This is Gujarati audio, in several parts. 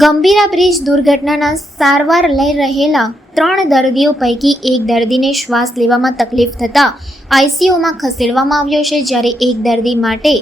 ગંભીરા બ્રિજ દુર્ઘટનાના સારવાર લઈ રહેલા ત્રણ દર્દીઓ પૈકી એક દર્દીને શ્વાસ લેવામાં તકલીફ થતાં આઈસીયુમાં ખસેડવામાં આવ્યો છે જ્યારે એક દર્દી માટે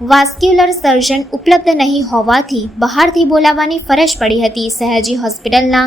વાસ્ક્યુલર સર્જન ઉપલબ્ધ નહીં હોવાથી બહારથી બોલાવવાની ફરજ પડી હતી. સયાજી હોસ્પિટલના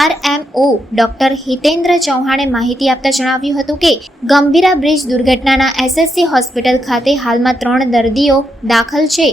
આરએમઓ ડોક્ટર હિતેન્દ્ર ચૌહાણે માહિતી આપતા જણાવ્યું હતું કે, ગંભીરા બ્રિજ દુર્ઘટનાના એસએસસી હોસ્પિટલ ખાતે હાલમાં ત્રણ દર્દીઓ દાખલ છે.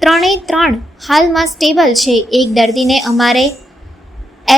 ત્રણેય ત્રણ હાલમાં સ્ટેબલ છે. એક દર્દીને અમારે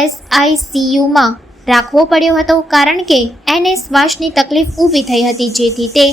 એસઆઈસીયુમાં રાખવો પડ્યો હતો કારણ કે એને શ્વાસની તકલીફ ઊભી થઈ હતી, જેથી તે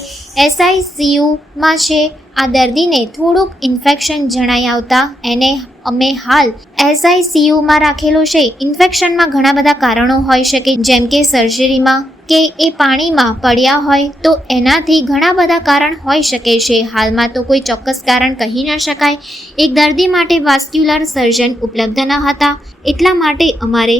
એસઆઈસીયુમાં છે. આ દર્દીને થોડુંક ઇન્ફેક્શન જણાઈ આવતા એને અમે હાલ એસઆઈસીયુમાં રાખેલો છે. ઇન્ફેક્શનમાં ઘણા બધા કારણો હોઈ શકે, જેમ કે સર્જરીમાં કે એ પાણીમાં પડ્યા હોય તો એનાથી ઘણા બધા કારણ હોઈ શકે છે. હાલમાં તો કોઈ ચોક્કસ કારણ કહી ન શકાય. એક દર્દી માટે વાસ્ક્યુલર સર્જન ઉપલબ્ધ ન હતા, એટલા માટે અમારે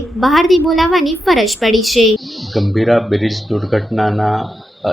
બહારથી બોલાવવાની ફરજ પડી છે. ગંભીરા બ્રિજ દુર્ઘટનાના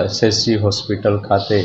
એસએસસી હોસ્પિટલ ખાતે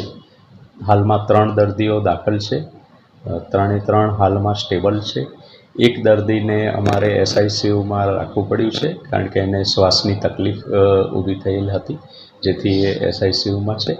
હાલમાં ત્રણ દર્દીઓ દાખલ છે. ત્રણે ત્રણ હાલમાં સ્ટેબલ છે. એક દર્દીને અમારે એસઆઈસીયુમાં રાખવું પડ્યું છે કારણ કે એને શ્વાસની તકલીફ ઊભી થયેલ હતી જેથી એ એસઆઈસીયુમાં છે.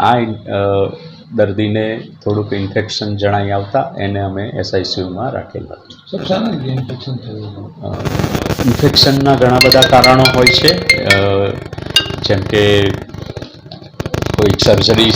આ દર્દીને થોડુંક ઇન્ફેક્શન જણાઈ આવતા એને અમે એસઆઈસીયુમાં રાખેલ? ઇન્ફેક્શનના ઘણા બધા કારણો હોય છે. જેમ કે કોઈ સર્જરી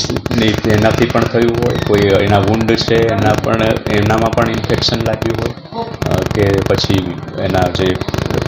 એનાથી પણ થયું હોય, કોઈ એના વુન્ડ છે, એના પણ, એનામાં પણ ઇન્ફેક્શન લાગ્યું હોય કે પછી એના જે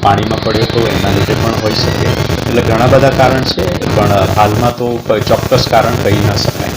પાણીમાં પડ્યો હતો એના લીધે પણ હોઈ શકે. એટલે ઘણા બધા કારણ છે, પણ હાલમાં તો ચોક્કસ કારણ કહી ન શકાય.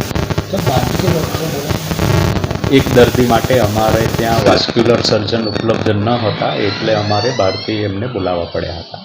એક દર્દી માટે અમારે ત્યાં વાસ્ક્યુલર સર્જન ઉપલબ્ધ ન હતા, એટલે અમારે બહારથી એમને બોલાવવા પડ્યા હતા.